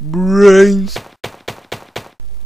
Brains.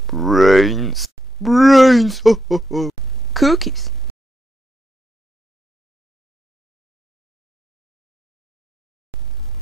Brains. Brains. Cookies.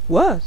What?